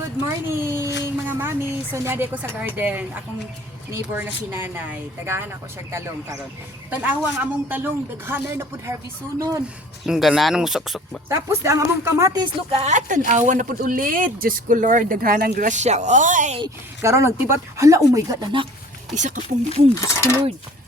Good morning mga mami. So nyade ko sa garden. Akong neighbor na si nanay. Tagahan ako siya talong karon. Tanawa ang among talong daghanan na pud harvest sunon. Ang gana ng musok-sok ba? Tapos ang among kamatis, look at, tanawa na pud ulit. Diyos ko Lord, daghanang grasya. Oy! Karon nagtibat, hala, oh my God, anak. Isa ka pungpung, Diyos ko Lord.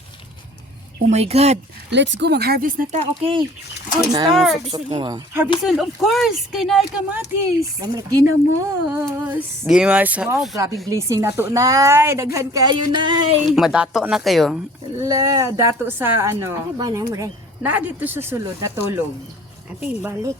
Oh my God. Let's go, mag-harvest na ta, okay? Oh, Ano, start. suksok mo, ah. Harvest on, of course. Kay naay kamatis. Ginamos. Sa... Wow, grabe blessing na to, Nay. Daghan kayo, Nay. Madato na kayo. Hala, dato sa ano. Ano ba na mo? Na dito sa sulod, natulog. Ate, balik.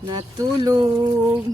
Natulog.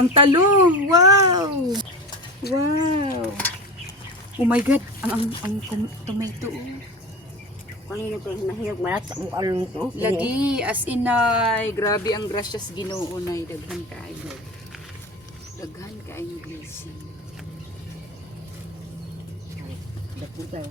Ang talong. Wow. Wow. Oh my God. Ang, ang, ang tomato. Kanina ko nahiyag malat sa mukha lang ito. Lagi, as inay. Grabe ang gracious ginoo na. Daghan kayo. Daghan kayo blessing.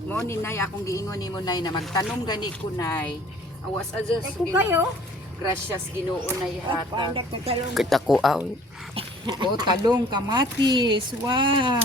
Mo ni nay akong giingon nimo nay na magtanom gani ko nay. Awas ajas. Ako kayo. Gracious Ginoo nay talong. Kita ko aw. Oh, talong, kamatis. Wow.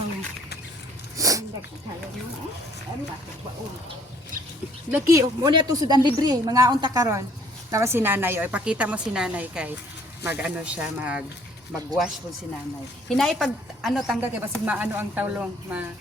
Lagi, oh, mo niya tusod ang libre, mga unta karon. Tapos si nanay, oh, ipakita mo si nanay kay mag ano siya, mag magwash po si nanay. Hinay pag ano tanggal kay basig maano ang tawlong, ma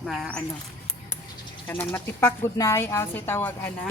ma ano. Kanang matipak good nay, aw say tawag ana.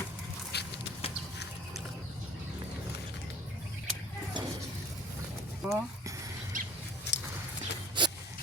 Oh.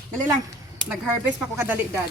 Dali lang. Nag-harvest pa ko kadali dad.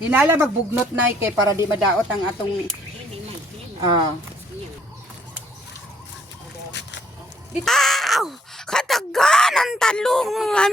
Hinala magbugnot na kay para di madaot ang atong ah. Aw! Katagan ang talungan.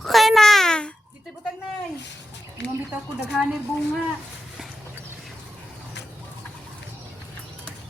Kaya na. Dito butang nay. Ingon bitaw ko daghanir bunga.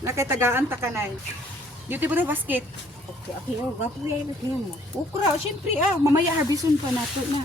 Nakay tagaan ta kanay. Dito butang basket. Okay, okay. Oh, gapo yan. Tingnan mo. Ukra, syempre ah, mamaya harbison pa nato na.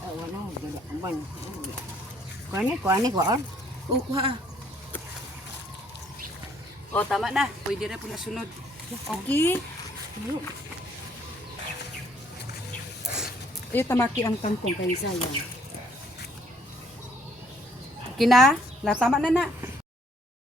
Ah, wala. Gala. Aman. Kuani, kuani, kuan. Oh, kuha ah. Oh, tama na. Pwede na po na sunod. Okay. Iyo tamaki ang kangkong kay sayang. Kina, na tama na na.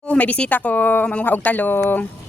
Oh, may bisita ko, manguha og talong.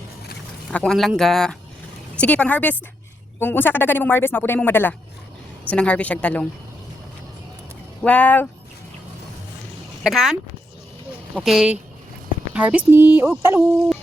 Ako ang langga. Sige, pang harvest. Kung unsa kadagan imong harvest, mapuday mong madala. So nang harvest siya talong. Wow. Daghan? Okay. Harvest ni og talong.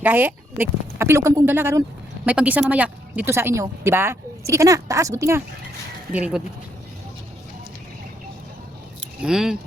Gahe, like, apilog kang kung dala karon. May panggisa mamaya dito sa inyo, di ba? Sige ka na, taas, gunti nga. Very good. Mm.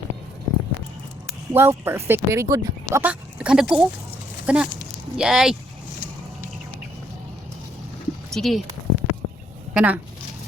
Wow, perfect. Very good. Papa, naghandag ko oh. Kana. Yay. Sige. Kana.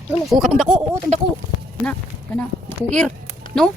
Oh, katong dako. Oo, katong dako. Kana. Kana. Puir. No?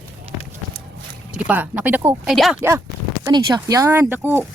Sige pa. Napay dako. Ay, di ah, di ah. Kani siya. Yan, dako.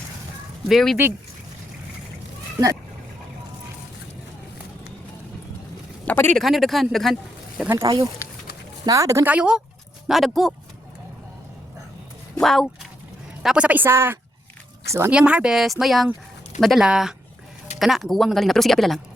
Very big. Na. Napadiri, daghan, daghan, daghan. Daghan kayo. Na, daghan kayo oh. Na, dagko. Wow. Tapos sa pa isa. So, ang iyang harvest, mayang madala. Kana, guwang na galing na. Pero sige, apila lang.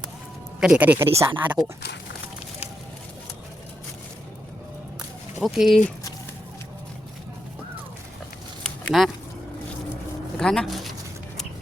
Kadi, kadi, kadi isa. Na, dako. Okay. Na. Daghan na.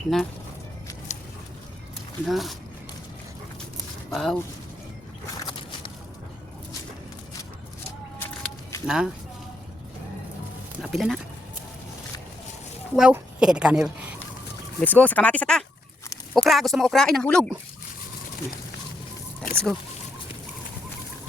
Na. Wow. Na. Napila na. Wow. Hehe, kanil. Let's go sa kamatis ata. Okra, gusto mo okrain ang hulog. Let's go.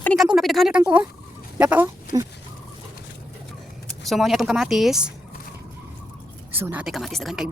Kaning kangkong, napidaghanir kangkong oh. Dapa oh. Hmm. So, mo niya itong kamatis. So, natin kamatis dagan kay